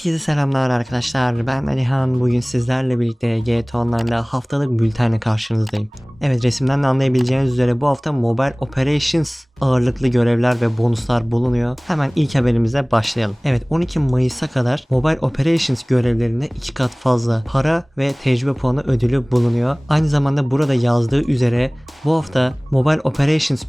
Herkese selamlar arkadaşlar. Ben Alihan. Bugün sizlerle birlikte GTA Online'da haftalık bültenle karşınızdayım. Evet resimden de anlayabileceğiniz üzere bu hafta Mobile Operations ağırlıklı görevler ve bonuslar bulunuyor. Hemen ilk haberimize başlayalım. Evet 12 Mayıs'a kadar Mobile Operations görevlerinde 2 kat fazla para ve tecrübe puanı ödülü bulunuyor. Aynı zamanda burada yazdığı üzere bu hafta Mobile Operations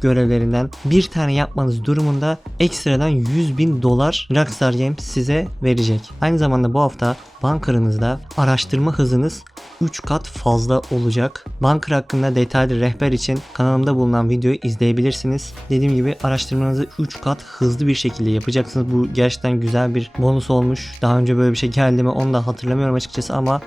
görevlerinden bir tane yapmanız durumunda ekstradan 100 bin dolar Rockstar Games size verecek. Aynı zamanda bu hafta bankarınızda araştırma hızınız 3 kat fazla olacak. Banker hakkında detaylı rehber için kanalımda bulunan videoyu izleyebilirsiniz. Dediğim gibi araştırmanızı 3 kat hızlı bir şekilde yapacaksınız. Bu gerçekten güzel bir bonus olmuş. Daha önce böyle bir şey geldi mi onu da hatırlamıyorum açıkçası ama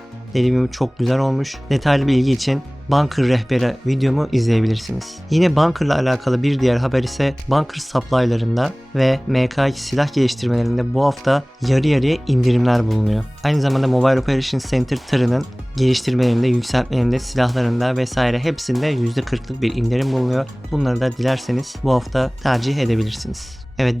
dediğim gibi çok güzel olmuş. Detaylı bilgi için Bunker rehberi videomu izleyebilirsiniz. Yine Bunker'la alakalı bir diğer haber ise Bunker supply'larında ve MK2 silah geliştirmelerinde bu hafta yarı yarıya indirimler bulunuyor. Aynı zamanda Mobile Operations Center tırının geliştirmelerinde, yükseltmelerinde, silahlarında vesaire hepsinde %40'lık bir indirim bulunuyor. Bunları da dilerseniz bu hafta tercih edebilirsiniz. Evet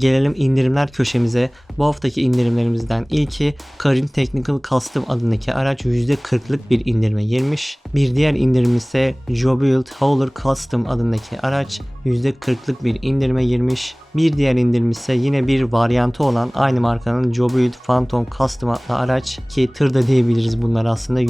gelelim indirimler köşemize. Bu haftaki indirimlerimizden ilki Karin Technical Custom adındaki araç %40'lık bir indirime girmiş. Bir diğer indirim ise Jobuild Hauler Custom adındaki araç %40'lık bir indirime girmiş. Bir diğer indirim ise yine bir varyantı olan aynı markanın Jobuild Phantom Custom adlı araç ki tırda diyebiliriz bunlar aslında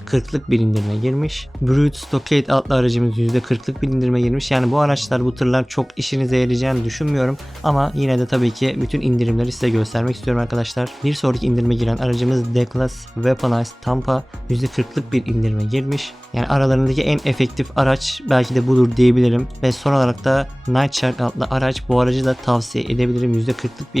%40'lık bir indirime girmiş. Brute Stockade adlı aracımız %40'lık bir indirime girmiş. Yani bu araçlar bu tırlar çok işinize yarayacağını düşünmüyorum ama yine de tabii ki bütün indirimleri size göstermek istiyorum arkadaşlar. Bir sonraki indirime giren aracımız Declas Weaponized Tampa %40'lık bir indirime girmiş. Yani aralarındaki en efektif araç belki de budur diyebilirim. Ve son olarak da Night Shark adlı araç bu aracı da tavsiye edebilirim. %40'lık bir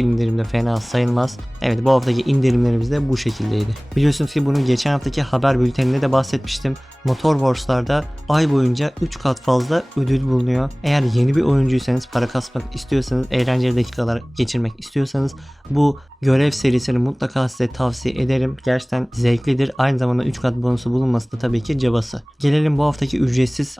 indirimde fena sayılmaz. Evet bu haftaki indirimlerimiz de bu şekildeydi. Biliyorsunuz ki bunu geçen haftaki haber bülteninde de bahsetmiştim. Motor Wars'larda ay boyunca 3 kat fazla ödül bulunuyor. Eğer yeni bir oyuncuysanız, para kasmak istiyorsanız, eğlenceli dakikalar geçirmek istiyorsanız bu görev serisini mutlaka size tavsiye ederim. Gerçekten zevklidir. Aynı zamanda 3 kat bonusu bulunması da tabii ki cabası. Gelelim bu haftaki ücretsiz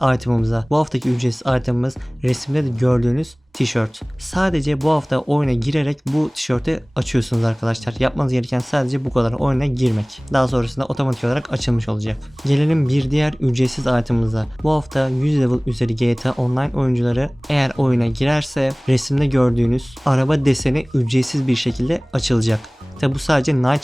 itemımıza. Bu haftaki ücretsiz itemımız resimde de gördüğünüz tişört. Sadece bu hafta oyuna girerek bu tişörtü açıyorsunuz arkadaşlar. Yapmanız gereken sadece bu kadar oyuna girmek. Daha sonrasında otomatik olarak açılmış olacak. Gelelim bir diğer ücretsiz itemımıza. Bu hafta 100 level üzeri GTA Online oyuncuları eğer oyuna girerse resimde gördüğünüz araba deseni ücretsiz bir şekilde açılacak. Tabi bu sadece Night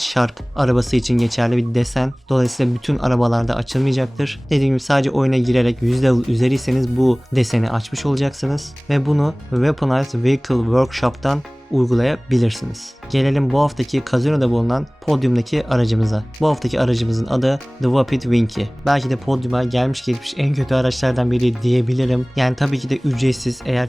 Shark arabası için geçerli bir desen. Dolayısıyla bütün arabalarda açılmayacaktır. Dediğim gibi sadece oyuna girerek 100 level üzeriyseniz bu deseni açmış olacaksınız. Ve bunu Weaponized Vehicle Workshop'tan uygulayabilirsiniz. Gelelim bu haftaki kazinoda bulunan podyumdaki aracımıza. Bu haftaki aracımızın adı The Vapid Winky. Belki de podyuma gelmiş geçmiş en kötü araçlardan biri diyebilirim. Yani tabii ki de ücretsiz eğer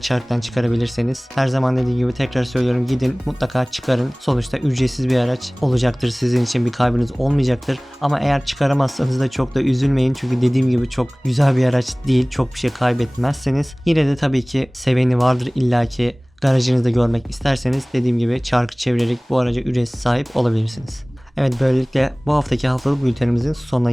çarktan çıkarabilirseniz. Her zaman dediğim gibi tekrar söylüyorum gidin mutlaka çıkarın. Sonuçta ücretsiz bir araç olacaktır. Sizin için bir kaybınız olmayacaktır. Ama eğer çıkaramazsanız da çok da üzülmeyin. Çünkü dediğim gibi çok güzel bir araç değil. Çok bir şey kaybetmezseniz. Yine de tabii ki seveni vardır illaki garajınızda görmek isterseniz dediğim gibi çarkı çevirerek bu araca ücretsiz sahip olabilirsiniz. Evet böylelikle bu haftaki haftalık bültenimizin sonuna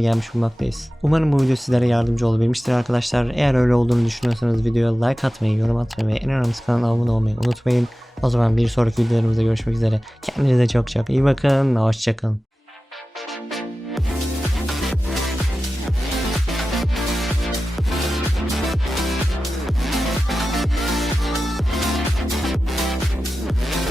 gelmiş bulunmaktayız. Umarım bu video sizlere yardımcı olabilmiştir arkadaşlar. Eğer öyle olduğunu düşünüyorsanız videoya like atmayı, yorum atmayı ve en önemlisi kanala abone olmayı unutmayın. O zaman bir sonraki videolarımızda görüşmek üzere. Kendinize çok çok iyi bakın. Hoşçakalın.